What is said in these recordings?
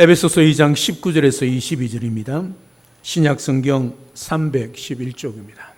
에베소서 2장 19절에서 22절입니다. 신약 성경 311쪽입니다.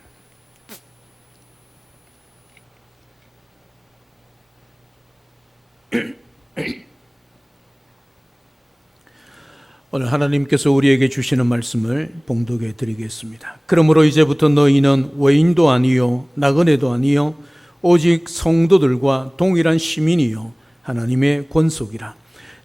오늘 하나님께서 우리에게 주시는 말씀을 봉독해 드리겠습니다. 그러므로 이제부터 너희는 외인도 아니요 나그네도 아니요 오직 성도들과 동일한 시민이요 하나님의 권속이라.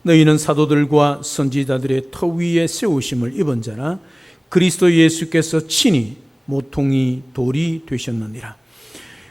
너희는 사도들과 선지자들의 터 위에 세우심을 입은 자라 그리스도 예수께서 친히 모퉁이 돌이 되셨느니라.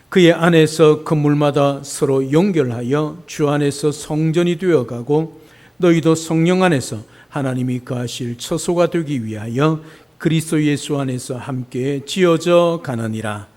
그의 안에서 건물마다 서로 연결하여 주 안에서 성전이 되어가고 너희도 성령 안에서 하나님이 거하실 처소가 되기 위하여 그리스도 예수 안에서 함께 지어져 가느니라.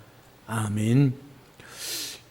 아멘.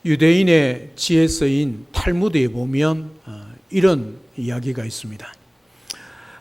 유대인의 지혜서인 탈무드에 보면 어, 이런 이야기가 있습니다.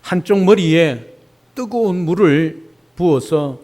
한쪽 머리에 뜨거운 물을 부어서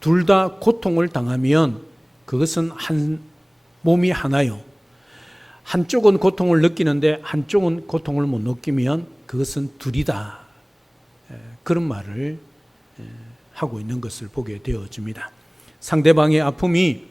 둘 다 고통을 당하면 그것은 한 몸이 하나요. 한쪽은 고통을 느끼는데 한쪽은 고통을 못 느끼면 그것은 둘이다. 그런 말을 하고 있는 것을 보게 되어집니다. 상대방의 아픔이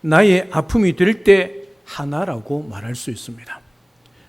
나의 아픔이 될 때 하나라고 말할 수 있습니다.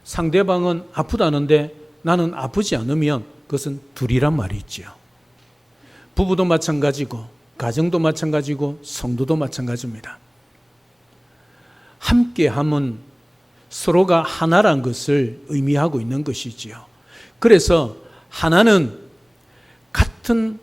상대방은 아프다는데 나는 아프지 않으면 그것은 둘이란 말이 있지요. 부부도 마찬가지고 가정도 마찬가지고 성도도 마찬가지입니다. 함께함은 서로가 하나란 것을 의미하고 있는 것이지요. 그래서 하나는 같은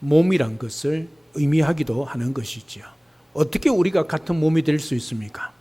몸이란 것을 의미하기도 하는 것이지요. 어떻게 우리가 같은 몸이 될 수 있습니까?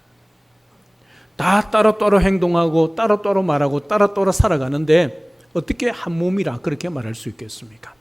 다 따로따로 행동하고 따로따로 말하고 따로따로 살아가는데 어떻게 한 몸이라 그렇게 말할 수 있겠습니까?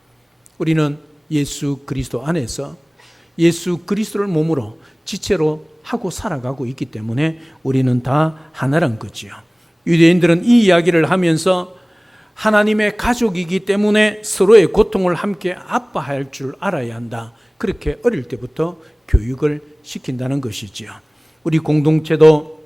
우리는 예수 그리스도 안에서 예수 그리스도를 몸으로 지체로 하고 살아가고 있기 때문에 우리는 다 하나란 거지요. 유대인들은 이 이야기를 하면서 하나님의 가족이기 때문에 서로의 고통을 함께 아파할 줄 알아야 한다. 그렇게 어릴 때부터 교육을 시킨다는 것이지요. 우리 공동체도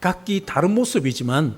각기 다른 모습이지만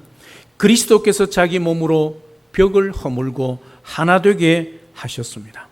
그리스도께서 자기 몸으로 벽을 허물고 하나 되게 하셨습니다.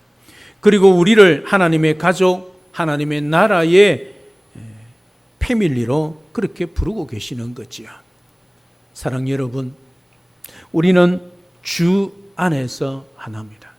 그리고 우리를 하나님의 가족, 하나님의 나라의 패밀리로 그렇게 부르고 계시는 거지요. 사랑 여러분, 우리는 주 안에서 하나입니다.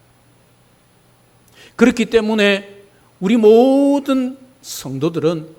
그렇기 때문에 우리 모든 성도들은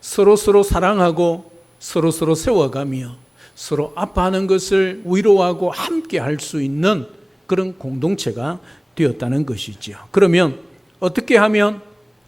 서로 서로 사랑하고 서로 서로 세워가며 서로 아파하는 것을 위로하고 함께 할 수 있는 그런 공동체가 되었다는 것이지요. 그러면 어떻게 하면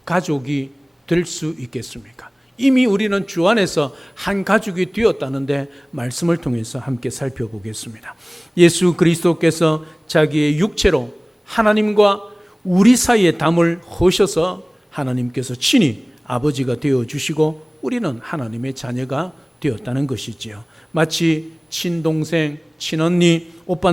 가족이 될 수 있겠습니까? 이미 우리는 주 안에서 한 가족이 되었다는데 말씀을 통해서 함께 살펴보겠습니다. 예수 그리스도께서 자기의 육체로 하나님과 우리 사이에 담을 허셔서 하나님께서 친히 아버지가 되어 주시고 우리는 하나님의 자녀가 되었다는 것이지요. 마치 친동생, 친언니, 오빠,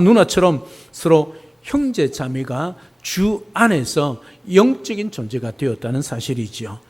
누나처럼 서로 형제 자매가 주 안에서 영적인 존재가 되었다는 사실이지요.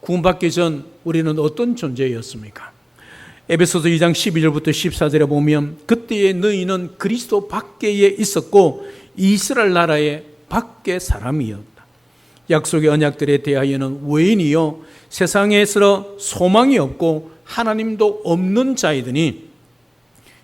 구원받기 전 우리는 어떤 존재였습니까? 에베소서 2장 12절부터 14절에 보면 그때의 너희는 그리스도 밖에 있었고 이스라엘 나라의 밖에 사람이었다. 약속의 언약들에 대하여는 외인이요 세상에서 소망이 없고 하나님도 없는 자이더니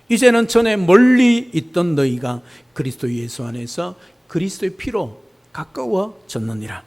이제는 전에 멀리 있던 너희가 그리스도 예수 안에서 그리스도의 피로 가까워졌느니라.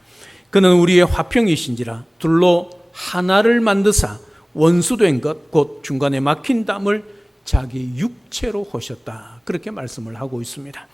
그는 우리의 화평이신지라 둘로 하나를 만드사 원수된 것 곧 중간에 막힌 담을 자기 육체로 하셨다. 그렇게 말씀을 하고 있습니다.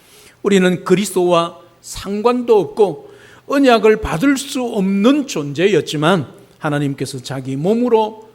우리는 그리스도와 상관도 없고 언약을 받을 수 없는 존재였지만 하나님께서 자기 몸으로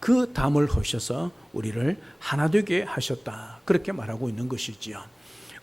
그 담을 하셔서 우리를 하나 되게 하셨다. 그렇게 말하고 있는 것이지요.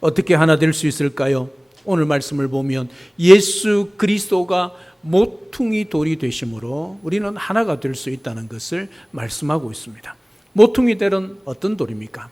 어떻게 하나 될 수 있을까요? 오늘 말씀을 보면 예수 그리스도가 모퉁이 돌이 되심으로 우리는 하나가 될 수 있다는 것을 말씀하고 있습니다. 모퉁이 돌은 어떤 돌입니까?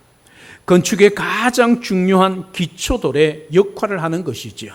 건축의 가장 중요한 기초돌의 역할을 하는 것이지요.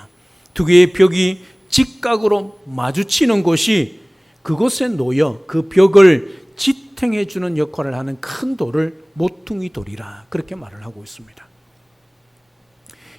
두 개의 벽이 직각으로 마주치는 곳이 그곳에 놓여 그 벽을 지탱해 주는 역할을 하는 큰 돌을 모퉁이 돌이라 그렇게 말을 하고 있습니다.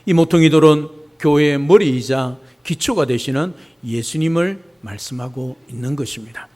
이 모퉁이 돌은 교회의 머리이자 기초가 되시는 예수님을 말씀하고 있는 것입니다.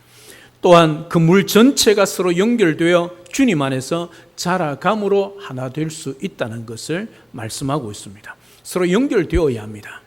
또한 그 물 전체가 서로 연결되어 주님 안에서 자라감으로 하나 될 수 있다는 것을 말씀하고 있습니다. 서로 연결되어야 합니다.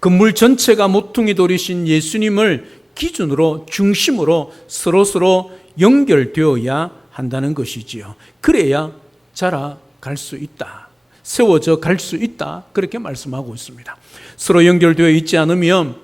그 물 전체가 모퉁이 돌이신 예수님을 기준으로 중심으로 서로 서로 연결되어야 한다는 것이지요. 그래야 자라갈 수 있다. 세워져 갈 수 있다. 그렇게 말씀하고 있습니다. 서로 연결되어 있지 않으면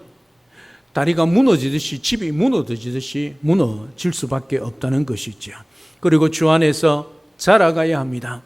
다리가 무너지듯이 집이 무너지듯이 무너질 수밖에 없다는 것이지요. 그리고 주 안에서 자라가야 합니다.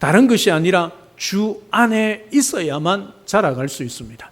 다른 것이 아니라 주 안에 있어야만 자라갈 수 있습니다.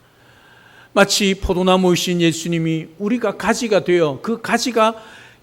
마치 포도나무이신 예수님이 우리가 가지가 되어 그 가지가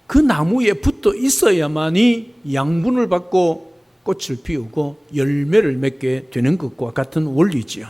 그 나무에 붙어 있어야만이 양분을 받고 꽃을 피우고 열매를 맺게 되는 것과 같은 원리지요.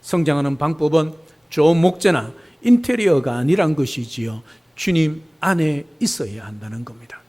성장하는 방법은 좋은 목재나 인테리어가 아니란 것이지요. 주님 안에 있어야 한다는 겁니다.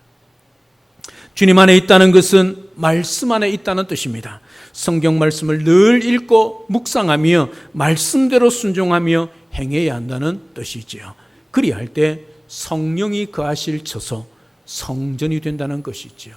주님 안에 있다는 것은 말씀 안에 있다는 뜻입니다. 성경 말씀을 늘 읽고 묵상하며 말씀대로 순종하며 행해야 한다는 뜻이지요. 그리할 때 성령이 거하실 처소 성전이 된다는 것이지요.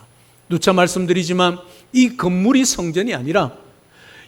누차 말씀드리지만 이 건물이 성전이 아니라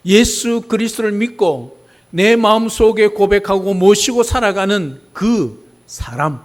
예수 그리스도를 믿고 내 마음 속에 고백하고 모시고 살아가는 그 사람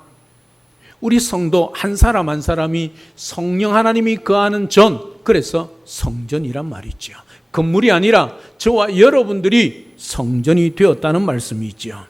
우리 성도 한 사람 한 사람이 성령 하나님이 거하는 전 그래서 성전이란 말이죠. 건물이 아니라 저와 여러분들이 성전이 되었다는 말씀이죠.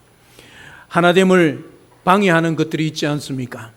하나됨을 방해하는 것들이 있지 않습니까?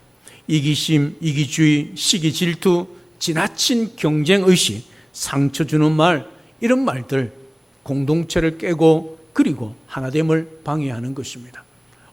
이기심, 이기주의, 시기 질투, 지나친 경쟁 의식, 상처 주는 말, 이런 말들 공동체를 깨고 그리고 하나됨을 방해하는 것입니다.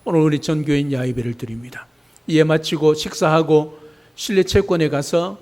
오늘 우리 전교인 야이배를 드립니다. 이에 마치고 식사하고 실내 채권에 가서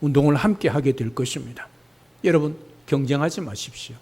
운동을 함께 하게 될 것입니다. 여러분 경쟁하지 마십시오.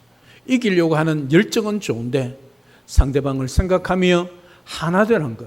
이기려고 하는 열정은 좋은데 상대방을 생각하며 하나 되는 것,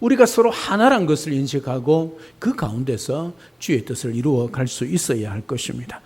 우리가 서로 하나란 것을 인식하고 그 가운데서 주의 뜻을 이루어 갈 수 있어야 할 것입니다.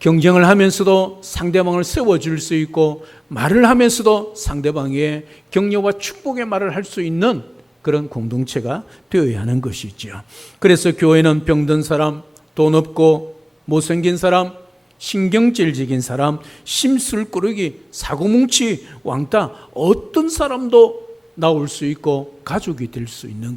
경쟁을 하면서도 상대방을 세워줄 수 있고 말을 하면서도 상대방의 격려와 축복의 말을 할 수 있는 그런 공동체가 되어야 하는 것이지요. 그래서 교회는 병든 사람, 돈 없고 못생긴 사람, 신경질적인 사람, 심술꾸러기, 사고뭉치, 왕따 어떤 사람도 나올 수 있고 가족이 될 수 있는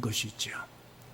것이지요.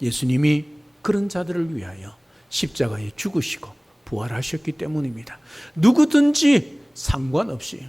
예수님이 그런 자들을 위하여 십자가에 죽으시고 부활하셨기 때문입니다. 누구든지 상관없이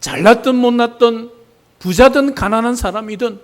잘났든 못났든 부자든 가난한 사람이든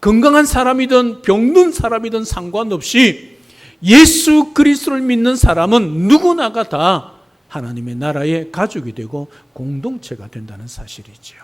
건강한 사람이든 병든 사람이든 상관없이 예수 그리스도를 믿는 사람은 누구나가 다 하나님의 나라의 가족이 되고 공동체가 된다는 사실이지요.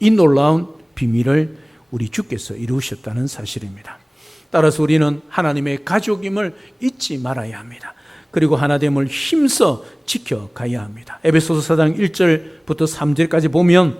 이 놀라운 비밀을 우리 주께서 이루셨다는 사실입니다. 따라서 우리는 하나님의 가족임을 잊지 말아야 합니다. 그리고 하나됨을 힘써 지켜가야 합니다. 에베소서 4장 1절부터 3절까지 보면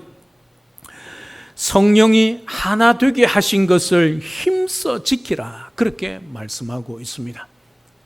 성령이 하나 되게 하신 것을 힘써 지키라. 그렇게 말씀하고 있습니다.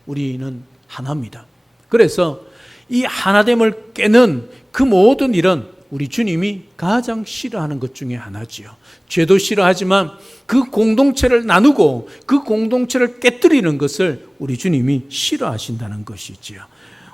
우리는 하나입니다. 그래서 이 하나됨을 깨는 그 모든 일은 우리 주님이 가장 싫어하는 것 중에 하나지요. 죄도 싫어하지만 그 공동체를 나누고 그 공동체를 깨뜨리는 것을 우리 주님이 싫어하신다는 것이지요.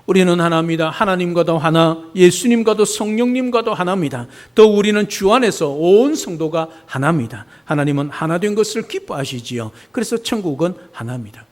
우리는 하나입니다. 하나님과도 하나, 예수님과도 성령님과도 하나입니다. 또 우리는 주 안에서 온 성도가 하나입니다. 하나님은 하나 된 것을 기뻐하시지요. 그래서 천국은 하나입니다.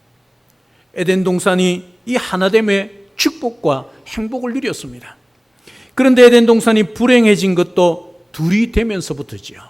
에덴 동산이 이 하나됨의 축복과 행복을 누렸습니다. 그런데 에덴 동산이 불행해진 것도 둘이 되면서부터지요.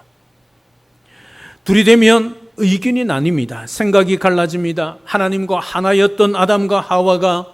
둘이 되면 의견이 나뉩니다. 생각이 갈라집니다. 하나님과 하나였던 아담과 하와가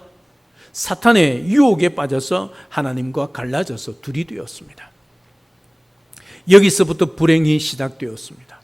사탄의 유혹에 빠져서 하나님과 갈라져서 둘이 되었습니다. 여기서부터 불행이 시작되었습니다.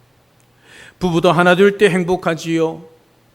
부부도 하나 될 때 행복하지요.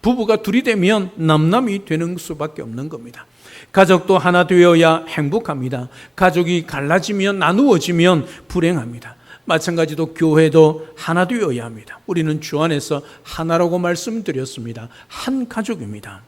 부부가 둘이 되면 남남이 되는 수밖에 없는 겁니다. 가족도 하나 되어야 행복합니다. 가족이 갈라지면 나누어지면 불행합니다. 마찬가지로 교회도 하나 되어야 합니다. 우리는 주 안에서 하나라고 말씀드렸습니다. 한 가족입니다.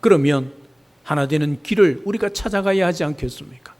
그러면 하나 되는 길을 우리가 찾아가야 하지 않겠습니까?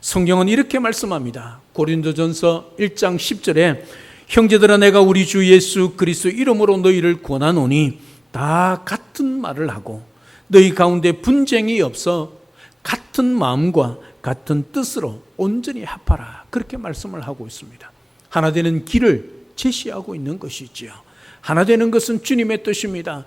성경은 이렇게 말씀합니다. 고린도전서 1장 10절에 형제들아 내가 우리 주 예수 그리스도 이름으로 너희를 권하노니 다 같은 말을 하고 너희 가운데 분쟁이 없어 같은 마음과 같은 뜻으로 온전히 합하라. 그렇게 말씀을 하고 있습니다. 하나 되는 길을 제시하고 있는 것이지요. 하나 되는 것은 주님의 뜻입니다.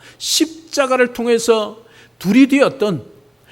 십자가를 통해서 둘이 되었던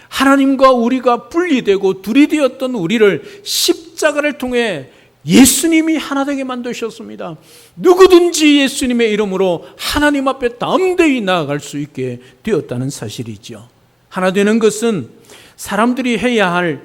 하나님과 우리가 분리되고 둘이 되었던 우리를 십자가를 통해 예수님이 하나 되게 만드셨습니다. 누구든지 예수님의 이름으로 하나님 앞에 담대히 나아갈 수 있게 되었다는 사실이죠. 하나 되는 것은 사람들이 해야 할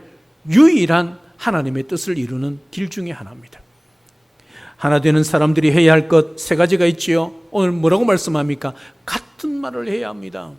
유일한 하나님의 뜻을 이루는 길 중에 하나입니다. 하나 되는 사람들이 해야 할 것 세 가지가 있지요. 오늘 뭐라고 말씀합니까? 같은 말을 해야 합니다.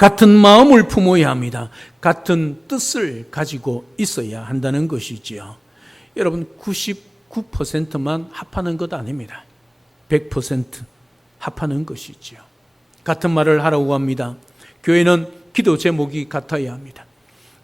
같은 마음을 품어야 합니다. 같은 뜻을 가지고 있어야 한다는 것이지요. 여러분 99%만 합하는 것 아닙니다. 100% 합하는 것이지요. 같은 말을 하라고 합니다. 교회는 기도 제목이 같아야 합니다.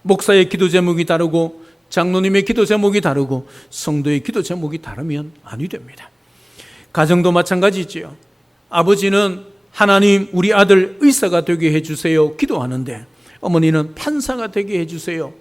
목사의 기도 제목이 다르고 장로님의 기도 제목이 다르고 성도의 기도 제목이 다르면 아니 됩니다. 가정도 마찬가지지요. 아버지는 하나님 우리 아들 의사가 되게 해주세요 기도하는데 어머니는 판사가 되게 해주세요.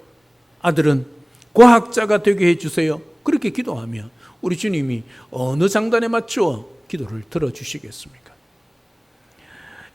아들은 과학자가 되게 해주세요. 그렇게 기도하면 우리 주님이 어느 장단에 맞추어 기도를 들어주시겠습니까?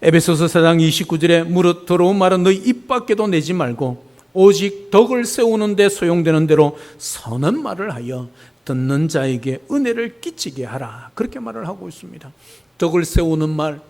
에베소서 4장 29절에 무릇 더러운 말은 너희 입 밖에도 내지 말고 오직 덕을 세우는 데 소용되는 대로 선한 말을 하여 듣는 자에게 은혜를 끼치게 하라. 그렇게 말을 하고 있습니다. 덕을 세우는 말,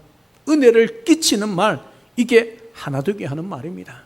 은혜를 끼치는 말, 이게 하나 되게 하는 말입니다.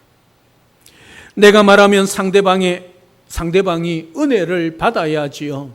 내가 말하면 상대방의 상대방이 은혜를 받아야지요.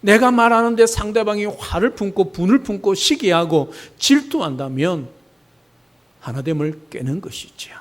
내가 말하는데 상대방이 화를 품고 분을 품고 시기하고 질투한다면 하나됨을 깨는 것이지요.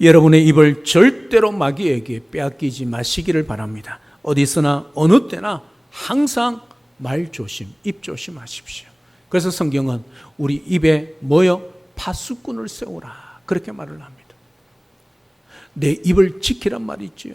여러분의 입을 절대로 마귀에게 빼앗기지 마시기를 바랍니다. 어디서나 어느 때나 항상 말 조심, 입 조심하십시오. 그래서 성경은 우리 입에 뭐여 파수꾼을 세우라 그렇게 말을 합니다. 내 입을 지키란 말이지요.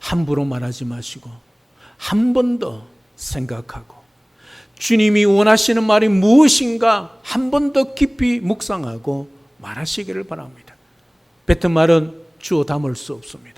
함부로 말하지 마시고 한 번 더 생각하고 주님이 원하시는 말이 무엇인가 한 번 더 깊이 묵상하고 말하시기를 바랍니다. 뱉은 말은 주어 담을 수 없습니다.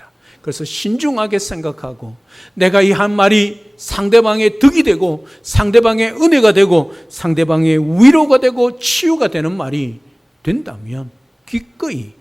그래서 신중하게 생각하고 내가 이 한 말이 상대방의 득이 되고 상대방의 은혜가 되고 상대방의 위로가 되고 치유가 되는 말이 된다면 기꺼이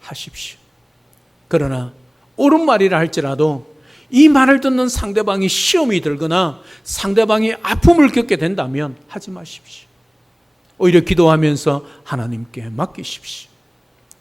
하십시오. 그러나 옳은 말이라 할지라도 이 말을 듣는 상대방이 시험이 들거나 상대방이 아픔을 겪게 된다면 하지 마십시오. 오히려 기도하면서 하나님께 맡기십시오.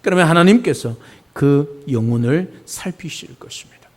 그러면 하나님께서 그 영혼을 살피실 것입니다.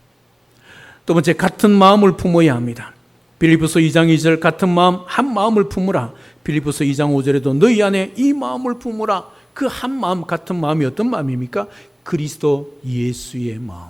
두 번째 같은 마음을 품어야 합니다. 빌리포서 2장 2절 같은 마음 한 마음을 품으라. 빌리포서 2장 5절에도 너희 안에 이 마음을 품으라. 그 한 마음 같은 마음이 어떤 마음입니까? 그리스도 예수의 마음.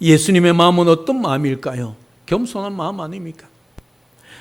예수님의 마음은 어떤 마음일까요? 겸손한 마음 아닙니까?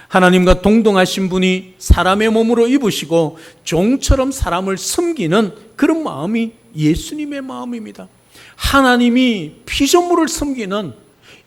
하나님과 동동하신 분이 사람의 몸으로 입으시고 종처럼 사람을 섬기는 그런 마음이 예수님의 마음입니다. 하나님이 피조물을 섬기는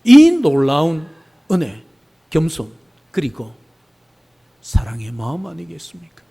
이 놀라운 은혜, 겸손, 그리고 사랑의 마음 아니겠습니까?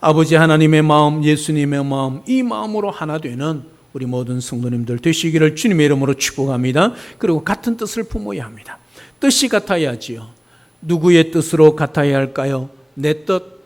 아버지 하나님의 마음, 예수님의 마음, 이 마음으로 하나 되는 우리 모든 성도님들 되시기를 주님의 이름으로 축복합니다. 그리고 같은 뜻을 품어야 합니다. 뜻이 같아야지요. 누구의 뜻으로 같아야 할까요? 내 뜻,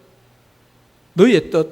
너의 뜻,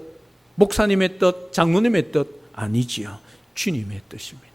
목사님의 뜻, 장로님의 뜻 아니지요. 주님의 뜻입니다.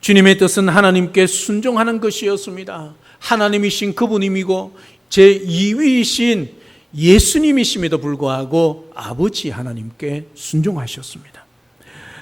주님의 뜻은 하나님께 순종하는 것이었습니다. 하나님이신 그분임이고 제 2위이신 예수님이심에도 불구하고 아버지 하나님께 순종하셨습니다.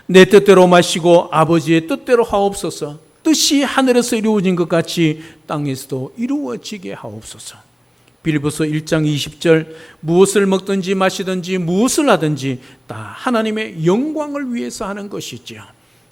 내 뜻대로 마시고 아버지의 뜻대로 하옵소서. 뜻이 하늘에서 이루어진 것 같이 땅에서도 이루어지게 하옵소서. 빌보서 1장 20절 무엇을 먹든지 마시든지 무엇을 하든지 다 하나님의 영광을 위해서 하는 것이지요.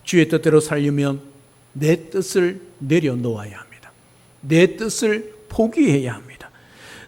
주의 뜻대로 살려면 내 뜻을 내려놓아야 합니다. 내 뜻을 포기해야 합니다.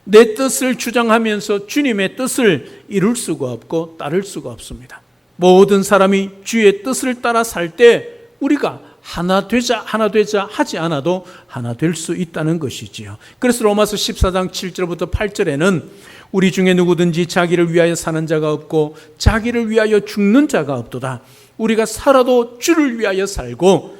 내 뜻을 주장하면서 주님의 뜻을 이룰 수가 없고 따를 수가 없습니다. 모든 사람이 주의 뜻을 따라 살 때 우리가 하나 되자 하나 되자 하지 않아도 하나 될 수 있다는 것이지요. 그래서 로마서 14장 7절부터 8절에는 우리 중에 누구든지 자기를 위하여 사는 자가 없고 자기를 위하여 죽는 자가 없도다. 우리가 살아도 주를 위하여 살고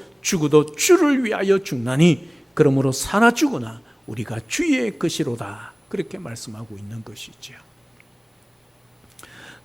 죽어도 주를 위하여 죽나니 그러므로 사나 죽으나 우리가 주의 것이로다. 그렇게 말씀하고 있는 것이지요.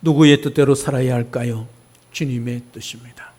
누구의 뜻대로 살아야 할까요? 주님의 뜻입니다.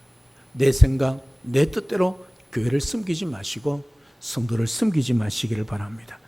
내 생각, 내 뜻대로 교회를 섬기지 마시고 성도를 섬기지 마시기를 바랍니다.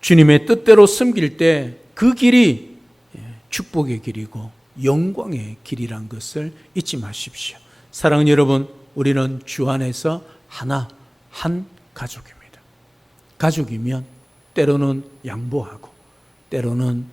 주님의 뜻대로 섬길 때 그 길이 예, 축복의 길이고 영광의 길이란 것을 잊지 마십시오. 사랑하는 여러분, 우리는 주 안에서 하나, 한 가족입니다. 가족이면 때로는 양보하고, 때로는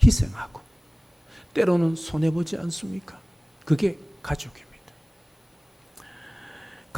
희생하고, 때로는 손해보지 않습니까? 그게 가족입니다.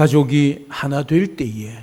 가족이 하나 될 때에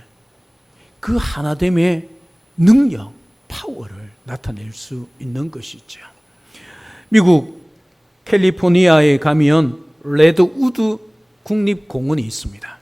그 하나됨의 능력, 파워를 나타낼 수 있는 것이죠. 미국 캘리포니아에 가면 레드우드 국립공원이 있습니다.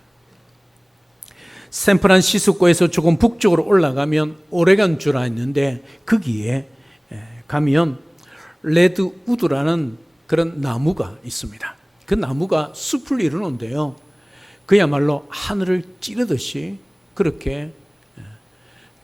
샌프란시스코에서 조금 북쪽으로 올라가면 오레곤 주라 있는데 거기에 가면 레드우드라는 그런 나무가 있습니다. 그 나무가 숲을 이루는데요. 그야말로 하늘을 찌르듯이 그렇게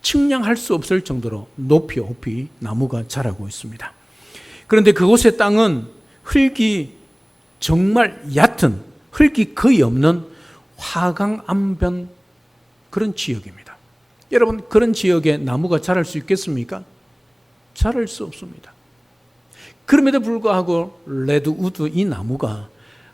측량할 수 없을 정도로 높이 높이 나무가 자라고 있습니다. 그런데 그곳의 땅은 흙이 정말 얕은 흙이 거의 없는 화강 암변 그런 지역입니다. 여러분 그런 지역에 나무가 자랄 수 있겠습니까? 자랄 수 없습니다. 그럼에도 불구하고 레드 우드 이 나무가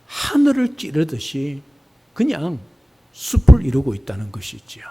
하늘을 찌르듯이 그냥 숲을 이루고 있다는 것이지요.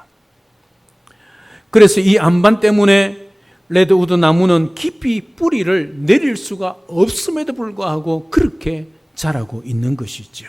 그래서 이 안반 때문에 레드우드 나무는 깊이 뿌리를 내릴 수가 없음에도 불구하고 그렇게 자라고 있는 것이죠.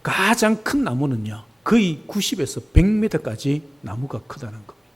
가장 큰 나무는요, 거의 90에서 100m까지 나무가 크다는 겁니다.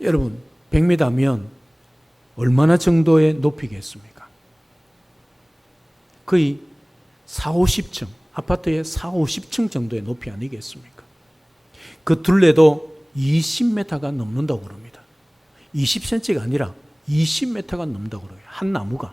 여러분, 100m면 얼마나 정도의 높이겠습니까? 거의 4, 50층, 아파트의 4, 50층 정도의 높이 아니겠습니까? 그 둘레도 20m가 넘는다고 그럽니다. 20cm가 아니라 20m가 넘는다고 그래요. 한 나무가.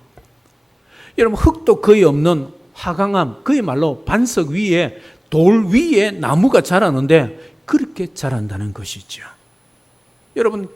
여러분, 흙도 거의 없는 화강암, 그야말로 반석 위에 돌 위에 나무가 자라는데 그렇게 자란다는 것이죠. 여러분,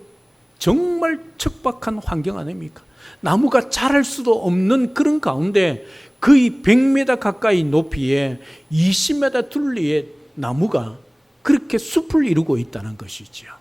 정말 척박한 환경 아닙니까? 나무가 자랄 수도 없는 그런 가운데 거의 100m 가까이 높이에 20m 둘리의 나무가 그렇게 숲을 이루고 있다는 것이지요.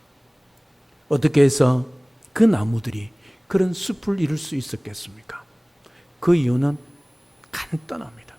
어떻게 해서 그 나무들이 그런 숲을 이룰 수 있었겠습니까? 그 이유는 간단합니다.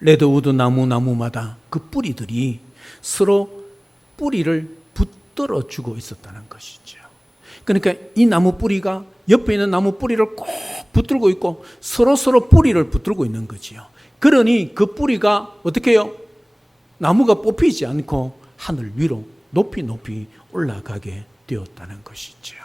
레드우드 나무 나무마다 그 뿌리들이 서로 뿌리를 붙들어 주고 있었다는 것이죠. 그러니까 이 나무 뿌리가 옆에 있는 나무 뿌리를 꼭 붙들고 있고 서로 서로 뿌리를 붙들고 있는 거지요. 그러니 그 뿌리가 어떻게 해요? 나무가 뽑히지 않고 하늘 위로 높이 높이 올라가게 되었다는 것이죠.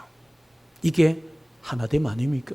이게 하나됨 아닙니까?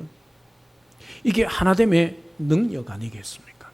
이게 하나됨의 능력 아니겠습니까?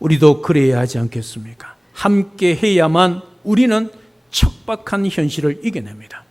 우리도 그래야 하지 않겠습니까? 함께 해야만 우리는 척박한 현실을 이겨냅니다.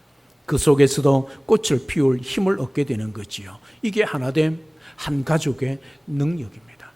그 속에서도 꽃을 피울 힘을 얻게 되는 거지요. 이게 하나됨, 한 가족의 능력입니다.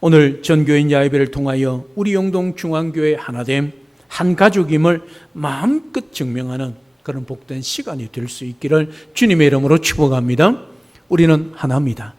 오늘 전교인 야외배를 통하여 우리 영동 중앙교회 하나됨, 한 가족임을 마음껏 증명하는 그런 복된 시간이 될 수 있기를 주님의 이름으로 축복합니다. 우리는 하나입니다.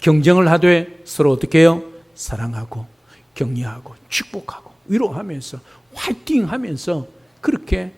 경쟁을 하되 서로 어떻게 해요? 사랑하고 격려하고 축복하고 위로하면서 화이팅 하면서 그렇게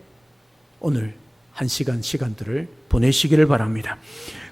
오늘 한 시간 시간들을 보내시기를 바랍니다.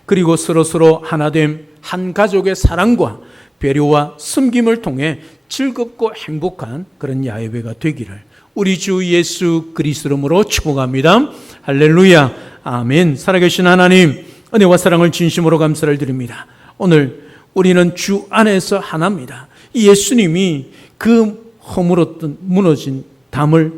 그리고 서로 서로 하나됨 한 가족의 사랑과 배려와 섬김을 통해 즐겁고 행복한 그런 야외배가 되기를 우리 주 예수 그리스도로 축복합니다. 할렐루야. 아멘. 살아계신 하나님, 은혜와 사랑을 진심으로 감사를 드립니다. 오늘 우리는 주 안에서 하나입니다. 예수님이 그 허물었던 무너진 담을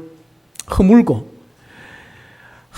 허물고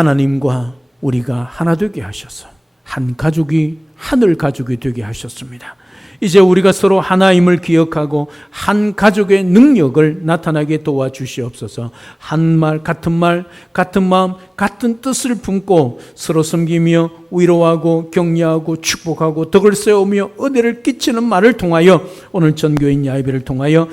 하나님과 우리가 하나 되게 하셔서 한 가족이 하늘 가족이 되게 하셨습니다. 이제 우리가 서로 하나임을 기억하고 한 가족의 능력을 나타나게 도와주시옵소서. 한 말, 같은 말, 같은 마음, 같은 뜻을 품고 서로 섬기며 위로하고 격려하고 축복하고 덕을 세우며 은혜를 끼치는 말을 통하여 오늘 전교인 야이비를 통하여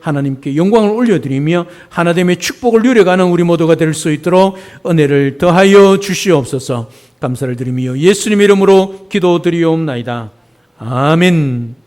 하나님께 영광을 올려드리며 하나됨의 축복을 누려가는 우리 모두가 될 수 있도록 은혜를 더하여 주시옵소서. 감사를 드리며 예수님 이름으로 기도드리옵나이다. 아멘.